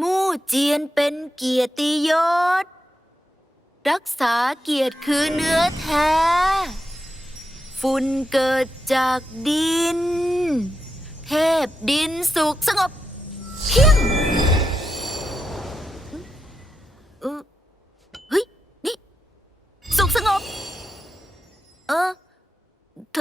มู่เจียนเป็นเกียรติยศ รักษาเกียรติคือเนื้อแท้ ฝุ่นเกิดจากดิน เทพดินสุขสงบเพียงเออเฮ้ย นี่ สุขสงบ เออท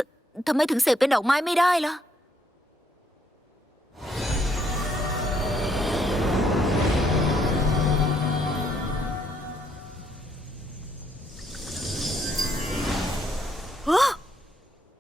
ทำไมถึงเสกเป็นดอกไม้ไม่ได้ล่ะ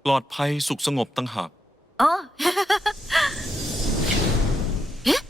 ปลอดภัยสุขสงบตั้งหาก อ๋อ เอ๊ะ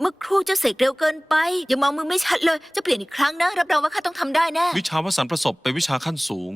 เมื่อครู่เจ้าเสกเร็วเกินไปอย่ามองมือไม่ชัดเลย จะเปลี่ยนอีกครั้งนะ รับรองว่าข้าต้องทำได้แน่ วิชาวสันต์ประสบเป็นวิชาขั้นสูง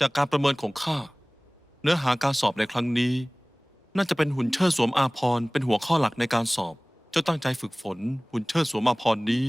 จากการประเมินของข้า เนื้อหาการสอบในครั้งนี้ น่าจะเป็นหุ่นเชิดสวมอาภรณ์เป็นหัวข้อหลักในการสอบ เจ้าตั้งใจฝึกฝน หุ่นเชิดสวมอาภรณ์นี้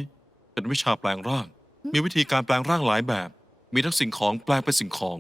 เป็นวิชาแปลงร่าง มีวิธีการแปลงร่างหลายแบบ มีทั้งสิ่งของแปลงเป็นสิ่งของ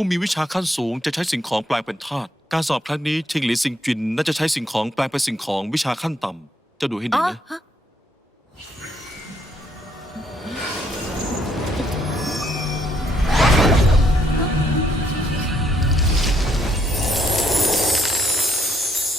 ผู้มีวิชาขั้นสูงจะใช้สิ่งของแปลงเป็นธาตุการสอบครั้งนี้ชิงหลีซิงจินน่าจะใช้สิ่งของแปลงเป็นสิ่งของวิชาขั้นต่ำเจะดูให้ดีอ๋อนะฮะ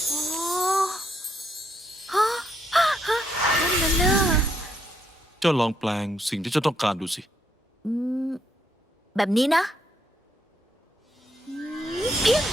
โอ้ฮะฮะฮะนั่นน่ะน่ะเจ้าลองแปลงสิ่งที่เจ้าต้องการดูสิ อืมแบบนี้นะอืม เพียง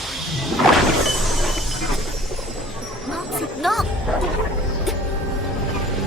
นอกสินอก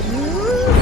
อืม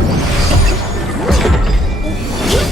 เพียง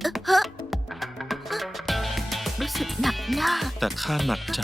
เอ่อเฮ้อรู้สึกหนักหน้า แต่ข้าหนักใจ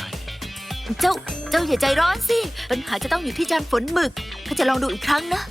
เจ้า เจ้าอย่าใจร้อนสิ ปัญหาจะต้องอยู่ที่จานฝนหมึกข้าจะลองดูอีกครั้งนะ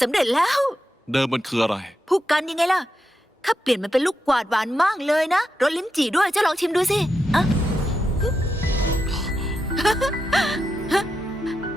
สำเร็จแล้ว เดิมมันคืออะไร ผู้กันยังไงล่ะ ข้าเปลี่ยนมันเป็นลูกกวาดหวานมากเลยนะ รสลิ้นจี่ด้วยเจ้าลองชิมดูสิอะ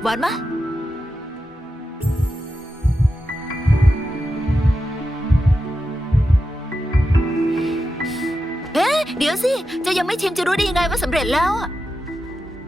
หวานมะเอ๊ะเดี๋ยวสิเจะยังไม่ชิมจะรู้ได้ยังไงว่าสำเร็จแล้วอะ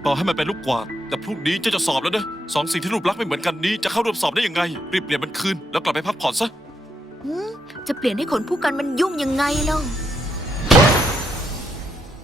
ต่อให้มันเป็นลูกกวาด แต่พรุ่งนี้เจ้าจะสอบแล้วนะสองสิ่งที่รูปลักษณ์ไม่เหมือนกันนี้จะเข้าร่วมสอบได้ยังไง รีบเปลี่ยนมันคืน แล้วกลับไปพักผ่อนซะหืมจะเปลี่ยนให้ขนผู้กันมันยุ่งยังไงเล่า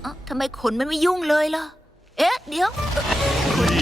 เอ้าทำไมขนมันไม่ยุ่งเลยล่ะ เอ๊ะ เดี๋ยว เฮ้ย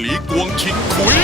หลีกวงชิงขุย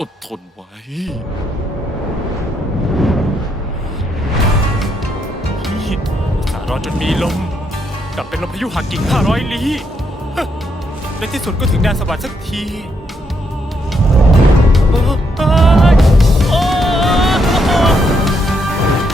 อดทนไว้ นี่สารอจนมีลมกลับเป็นลมพายุหักกิ่ง 500 ลี้ฮะในที่สุดก็ถึงแดนสวรรค์สักทีโอ้ยโอ้ย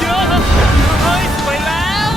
เยอะเฮ้ยสวยแล้ว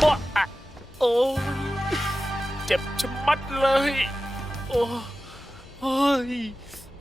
โอ้อะโอ้ยเจ็บชะมัดเลย โอ้ย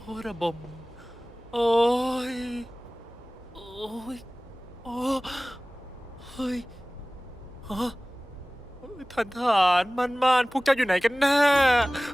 โอ้ระบม โอ้ย โอ้ย โอ้เฮ้ยฮะท่านทหารมันมานพวกเจ้าอยู่ไหนกันแน่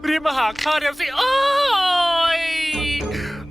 รีบมาหาข้าเดี๋ยวสิ โอ้ย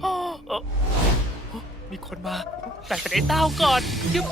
โอ้โอ้มีคนมาแต่เป็นไอ้เต้าก่อนยึบ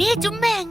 นี่จุ๊มเมง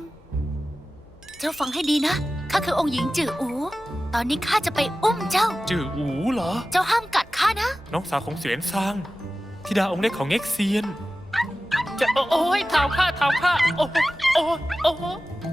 เจ้าฟังให้ดีนะ ข้าคือองค์หญิงจื่ออู ตอนนี้ข้าจะไปอุ้มเจ้า จื่ออูเหรอ เจ้าห้ามกัดข้านะ น้องสาวของเสวียนซางธิดาองค์เล็กของเง็กเซียน จะโอโอ้ยเท้าข้าเท้าข้าโอ้โอ้โอ้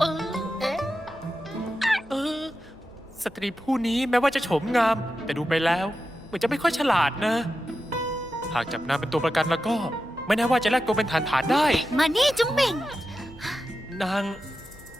เออเอ๊ะเออ สตรีผู้นี้แม้ว่าจะโฉมงาม แต่ดูไปแล้ว เหมือนจะไม่ค่อยฉลาดนะ หากจับนางเป็นตัวประกันแล้วก็ ไม่แน่ว่าจะแลกตัวเป็นฐานฐานๆได้ มานี่จุ๊มเมง นาง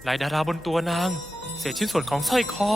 ลายดาราบนตัวนางเศษชิ้นส่วนของสร้อยคอ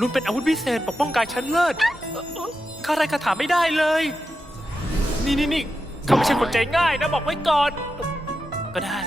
ลุนเป็นอาวุธพิเศษปกป้องกายชั้นเลิศข้าไรคาถาไม่ได้เลย นี่นี่นี่เขาไม่ใช่คนใจง่ายนะบอกไว้ก่อน ก็ได้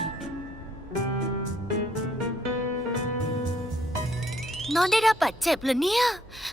น้องได้รับบาดเจ็บเหรอเนี่ย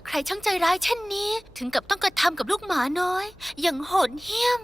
ใครช่างใจร้ายเช่นนี้ ถึงกับต้องกระทำกับลูกหมาน้อย อย่างโหดเหี้ยม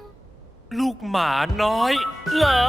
ลูกหมาน้อย เหรอ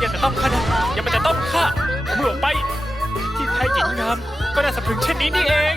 อย่าแต่ต้องข้านะอย่ามาแต่ต้องข้าผมหลงไป ที่แท้หญิงงามก็น่าสะพรึงเช่นนี้นี่เอง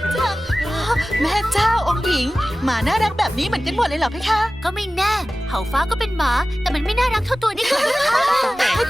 แม่เจ้าองค์หญิง หมาน่ารักแบบนี้เหมือนกันหมดเลยเหรอเพคะ ก็ไม่แน่ เห่าฟ้าก็เป็นหมา แต่มันไม่น่ารักเท่าตัวนี้ค่ะ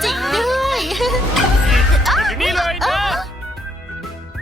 จริงด้วยอยู่นี่เลยนะ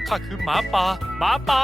ข้าคือหมาป่าหมาป่า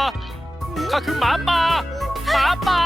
ข้าคือหมาป่าหมาป่า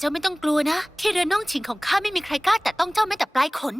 เจ้าไม่ต้องกลัวนะ ที่เรือนน่องฉิงของข้าไม่มีใครกล้าแต่ต้องเจ้าแม้แต่ปลายขน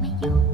ไม่ยุ่ง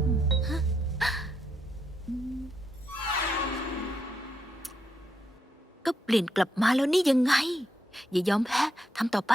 ก็เปลี่ยนกลับมาแล้วนี่ยังไง อย่ายอมแพ้ทำต่อไป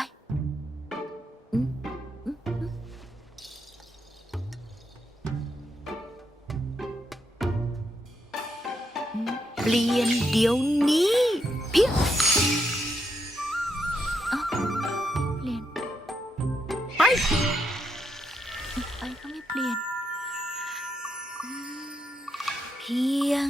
เปลี่ยนเดี๋ยวนี้ เพียง ปลี่ยน เพียง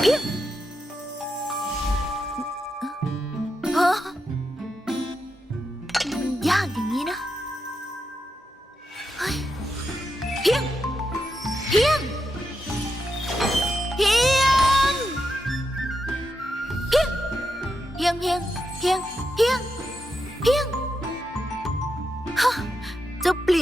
เพียง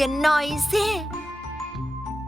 ลี่ยนหน่อยสิ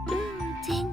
อืมจริง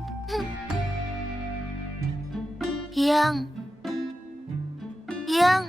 เพียง เพียง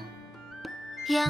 เพียง